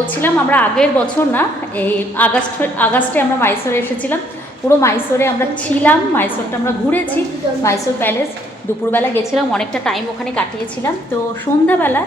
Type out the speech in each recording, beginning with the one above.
বলছিলাম, আমরা আগের বছর না, এই আগস্ট, আগস্টে আমরা মাইসোরে এসেছিলাম। পুরো মাইসোরে আমরা ছিলাম, মাইসোরটা আমরা ঘুরেছি, মাইসোর প্যালেস। দুপুরবেলা গেছিলাম, অনেকটা টাইম ওখানে কাটিয়েছিলাম। তো সন্ধ্যাবেলা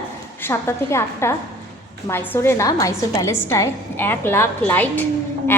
সাতটা থেকে আটটা, মাইসোরে না, মাইসোর প্যালেসটায় এক লাখ লাইট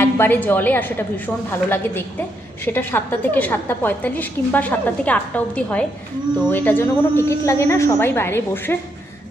একবারে জলে, আর সেটা ভীষণ ভালো লাগে দেখতে। সেটা সাতটা থেকে সাতটা পঁয়তাল্লিশ কিংবা সাতটা থেকে আটটা অবধি হয়। তো এটার জন্য কোনো টিকিট লাগে না, সবাই বাইরে বসে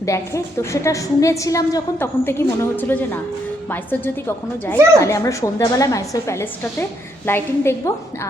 দেখে তো সেটা শুনেছিলাম যখন তখন থেকেই মনে হচ্ছিল যে না মাইসোর যদি কখনো যাই তাহলে আমরা সন্ধ্যাবেলা মাইসোর প্যালেসটাতে লাইটিং দেখব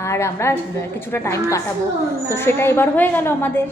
আর আমরা কিছুটা টাইম কাটাবো। তো সেটা এবার হয়ে গেল আমাদের।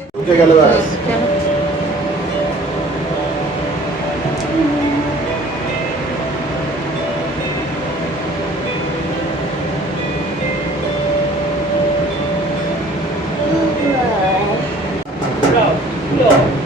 ব্যাস।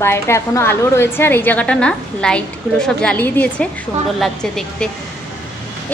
বাইরেটা এখনও আলো রয়েছে আর এই জায়গাটা না লাইটগুলো সব জ্বালিয়ে দিয়েছে, সুন্দর লাগছে দেখতে।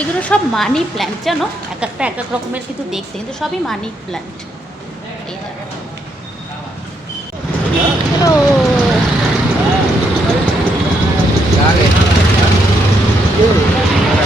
এগুলো সব মানি প্ল্যান্ট জানো? এক একটা এক এক রকমের কিন্তু দেখতে, কিন্তু সবই মানি প্ল্যান্ট এই জায়গাটা Hello.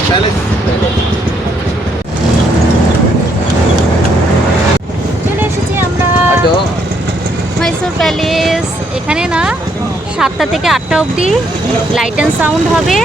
প্যালেস চলে এসেছি আমরা মাইসোর প্যালেস এখানে না সাতটা থেকে আটটা অবধি লাইট অ্যান্ড সাউন্ড হবে।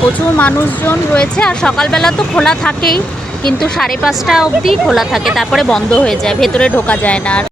প্রচুর মানুষজন রয়েছে আর সকালবেলা তো খোলা থাকেই, কিন্তু সাড়ে পাঁচটা অবধি খোলা থাকে, তারপরে বন্ধ হয়ে যায়, ভেতরে ঢোকা যায় না। আর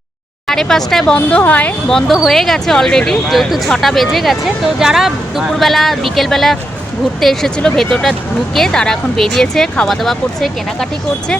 সাড়ে পাঁচটায় বন্ধ হয়, বন্ধ হয়ে গেছে অলরেডি যেহেতু ছটা বেজে গেছে, তো যারা দুপুরবেলা, বিকেলবেলা ঘুরতে এসেছিল, ভেতরটা ঢুকে তারা এখন বেরিয়েছে খাওয়া দাওয়া করছে, কেনাকাটি করছে।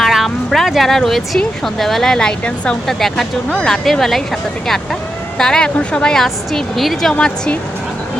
আর আমরা যারা রয়েছি সন্ধ্যাবেলায় লাইট অ্যান্ড সাউন্ডটা দেখার জন্য, রাতের বেলায় সাতটা থেকে আটটা, তারা এখন সবাই আসছি, ভিড় জমাচ্ছি।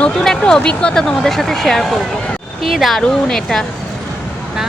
নতুন একটা অভিজ্ঞতা তোমাদের সাথে শেয়ার করব। কি দারুণ এটা, না?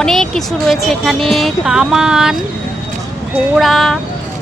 অনেক কিছু রয়েছে এখানে, কামান, ঘোড়া,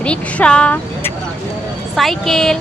রিক্সা, সাইকেল।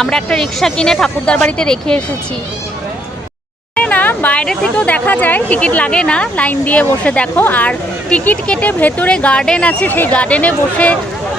আমরা একটা রিক্সা কিনে ঠাকুরদার বাড়িতে রেখে এসেছি। বাইরে থেকেও দেখা যায়, টিকিট লাগে না, লাইন দিয়ে বসে দেখো। আর টিকিট কেটে ভেতরে গার্ডেন আছে, সেই গার্ডেনে বসে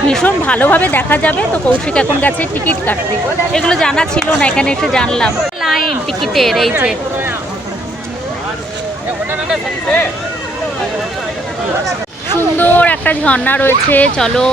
ভীষণ ভালোভাবে দেখা যাবে। তো কৌশিক এখন গেছে টিকিট কাটতে। এগুলো জানা ছিল না, এখানে এসে জানলাম। লাইন টিকিটের, এই যে। সুন্দর একটা ঝর্ণা রয়েছে, চলো।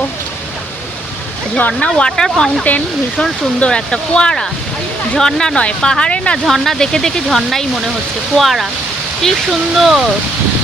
ঝর্ণা ওয়াটার ফাউন্টেন ভীষণ সুন্দর একটা ফোয়ারা ঝর্ণা নয় পাহাড়ে না ঝর্ণা দেখে দেখে ঝর্ণাই মনে হচ্ছে ফোয়ারা কি সুন্দর সুন্দর।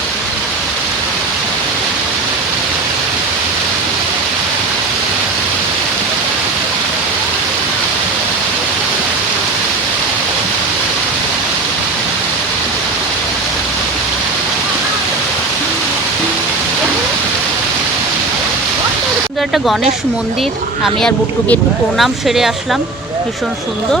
একটা গণেশ মন্দির। আমি আর বুট্টুকে একটু প্রণাম সেরে আসলাম। ভীষণ সুন্দর।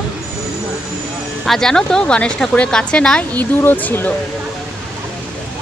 আর জানো তো, গণেশ ঠাকুরের কাছে না ইঁদুরও ছিল।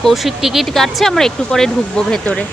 কৌশিক টিকিট কাটছে, আমরা একটু পরে ঢুকবো ভেতরে।